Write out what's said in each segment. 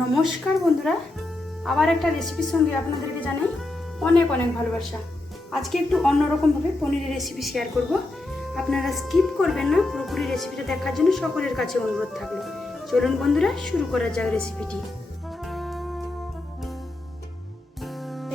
নমস্কার বন্ধুরা। আবার একটা রেসিপির সঙ্গে আপনাদেরকে জানাই অনেক অনেক ভালোবাসা। আজকে একটু অন্যরকমভাবে পনিরের রেসিপি শেয়ার করব। আপনারা স্কিপ করবেন না, পুরোপুরি রেসিপিটা দেখার জন্য সকলের কাছে অনুরোধ থাকল। চলুন বন্ধুরা, শুরু করা যাক রেসিপিটি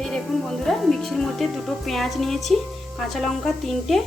এই দেখুন বন্ধুরা মিক্সির মধ্যে দুটো পেঁয়াজ নিয়েছি, কাঁচা লঙ্কা তিনটে,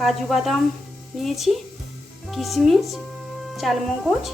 কাজু বাদাম নিয়েছি, কিশমিশ, চালমগজ,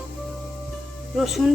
রসুন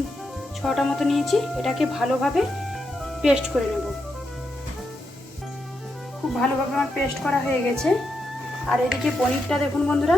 ছটা মতো নিয়েছি, এটাকে ভালোভাবে পেস্ট করে নেব। খুব ভালোভাবে আমার পেস্ট করা হয়ে গেছে। আর এদিকে পনিরটা দেখুন বন্ধুরা,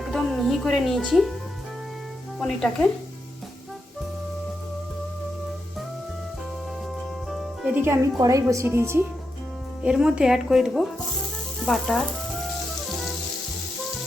একদম মিহি করে নিয়েছি পনিরটাকে। এদিকে আমি কড়াই বসিয়ে দিয়েছি। এর মধ্যে অ্যাড করে দেবো বাটার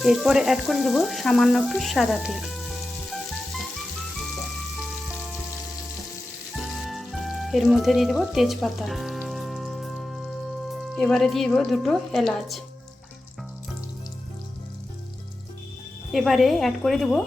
এরপরে অ্যাড করে দেবো সামান্য একটু সাদা তেল। এর মধ্যে দিয়ে দেবো তেজপাতা। এবারে দিয়ে দেবো দুটো এলাচ। এবারে অ্যাড করে দেবো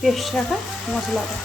পেস্ট রাখা মশলাটা।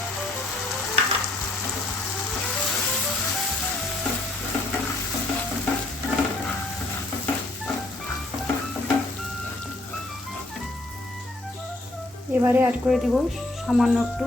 এবারে অ্যাড করে দিব সামান্য একটু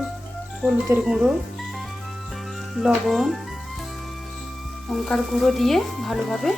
হলুদের গুঁড়ো, লবণ। লঙ্কার গুঁড়ো দিয়ে ভালোভাবে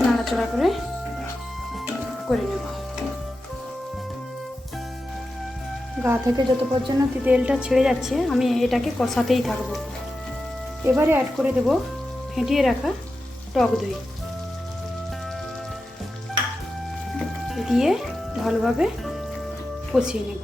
নাড়াচড়া করে করে নেব। গা থেকে যত পর্যন্ত তেলটা ছেড়ে যাচ্ছে, আমি এটাকে কষাতেই থাকব। এবারে অ্যাড করে দেব ফেটিয়ে রাখা টক দই। দিয়ে ভালোভাবে কষিয়ে নেব।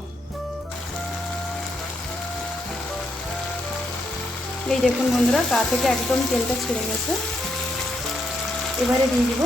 এই দেখুন বন্ধুরা, গা থেকে একদম তেলটা ছেড়ে গেছে। এবারে দিয়ে দিব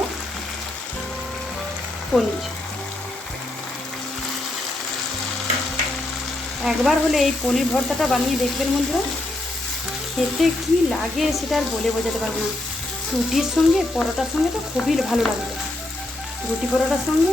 পনির। একবার হলে এই পনির ভর্তাটা বানিয়ে দেখবেন বন্ধুরা। খেতে কি লাগে সেটা আর বলে বোঝাতে পারব না। রুটির সঙ্গে, পরোটার সঙ্গে তো খুবই ভালো লাগবে। রুটি পরোটার সঙ্গে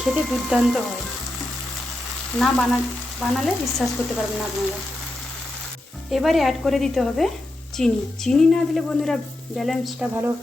খেতে দুর্দান্ত হয়। না বানা, বানালে বিশ্বাস করতে পারবেন না আপনারা। এবারে অ্যাড করে দিতে হবে চিনি। চিনি না দিলে বন্ধুরা ব্যালেন্সটা ভালো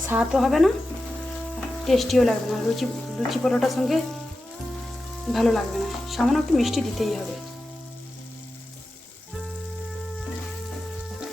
স্বাদও হবে না টেস্টিও লাগবে না। লুচি লুচি পরোটার সঙ্গে ভালো লাগবে না। সামান্য একটু মিষ্টি দিতেই হবে।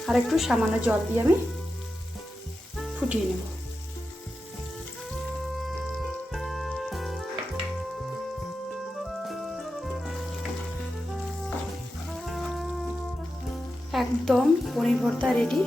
আর একটু সামান্য জল দিয়ে আমি ফুটিয়ে নেব। একদম পনির ভর্তা রেডি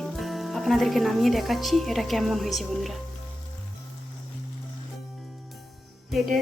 আপনাদেরকে নামিয়ে দেখাচ্ছি এটা কেমন হয়েছে বন্ধুরা। প্লেটে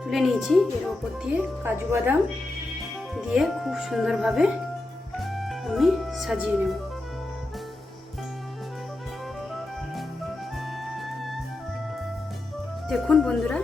তুলে নিয়েছি, এর ওপর দিয়ে কাজু বাদাম দিয়ে খুব সুন্দরভাবে আমি সাজিয়ে নেব। দেখুন বন্ধুরা,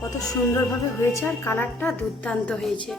কত সুন্দরভাবে হয়েছে আর কালারটা দুর্দান্ত হয়েছে।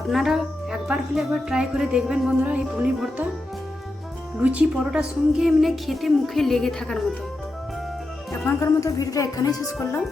আপনারা একবার হলে একবার ট্রাই করে দেখবেন বন্ধুরা এই পনির ভর্তা। লুচি পরোটার সঙ্গে এমনি খেতে মুখে লেগে থাকার মতো। এখনকার মতো ভিডিওটা এখানেই শেষ করলাম।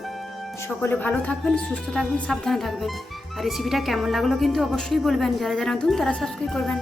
সকলে ভালো থাকবেন, সুস্থ থাকবেন, সাবধানে থাকবেন। আর রেসিপিটা কেমন লাগল কিন্তু অবশ্যই বলবেন। যারা যারা নতুন তারা সাবস্ক্রাইব করবেন।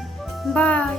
বাই